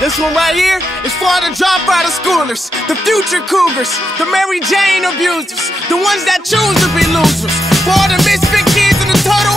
This one right here is for the dropout of schoolers, the future cougars, the Mary Jane abusers, the ones that choose to be losers, for the misfit kids and the total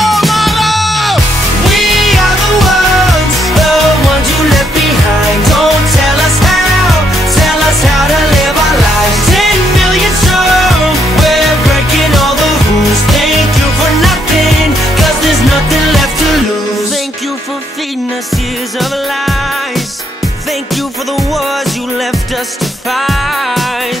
feeding us years of lies. Thank you for the wars you left us to fight.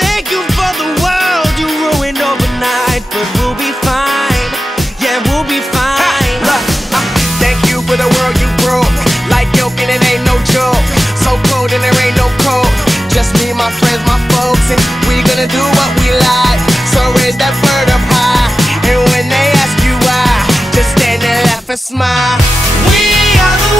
Thank you for the world you ruined overnight, but we'll be fine. Yeah, we'll be fine. Look, uh, thank you for the world you broke. Like yoke and it ain't no joke. So cold and there ain't no cold. Just me, my friends, my folks, and we gonna do what we like. So raise that bird up high. And when they ask you why, just stand and laugh and smile. We are the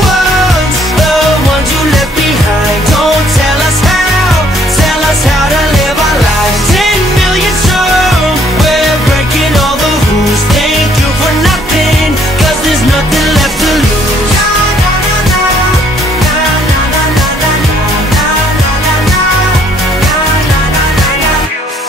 ones, the ones you left behind. Don't tell us how, tell us how to live our lives. Ten million strong, we're breaking all the rules. Thank you for nothing, there's nothing left to lose.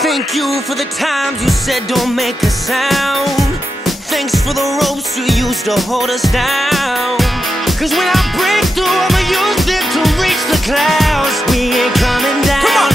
Thank you for the times you said don't make a sound. Thanks for the ropes you used to hold us down. Cause when I break through, I'ma use it to reach the clouds. We ain't coming down. Come on.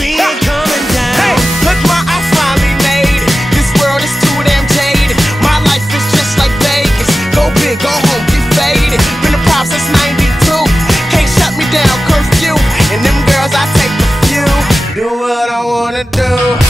We ain't coming down. Hey, look what I finally made. This world is too damn jaded. My life is just like Vegas. Go big, go home, get faded. Been a prop since 92. Can't shut me down, curfew. And them girls, I take the few. Do what I wanna do.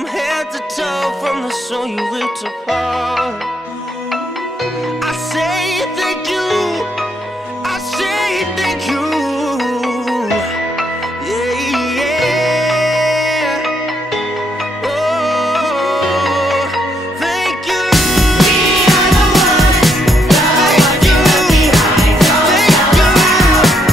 From head to toe, from the soul you ripped apart.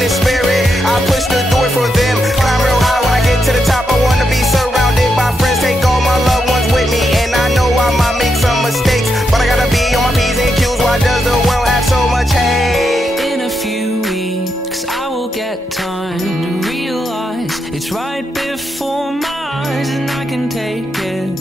In spirit. I push the door for them. Climb real high when I get to the top. I wanna be surrounded by friends. Take all my loved ones with me. And I know I might make some mistakes. But I gotta be on my P's and Q's. Why does the world have so much hate? In a few weeks, I will get time to realize it's right before my eyes, and I can take it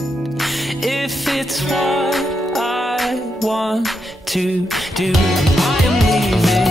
if it's what I want to do. I am leaving,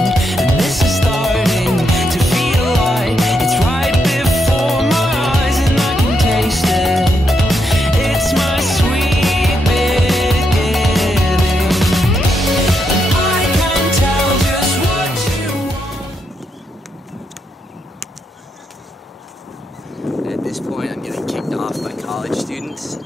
college students.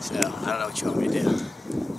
So I don't know what you want me to do.